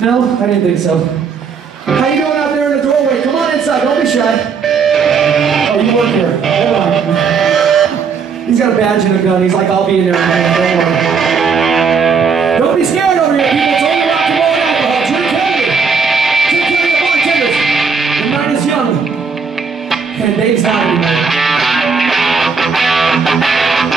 No, I didn't think so. How you doing out there in the doorway? Come on inside, don't be shy. Oh, you work here. Hold on. He's got a badge and a gun. He's like, I'll be in there. Don't worry. Don't be scared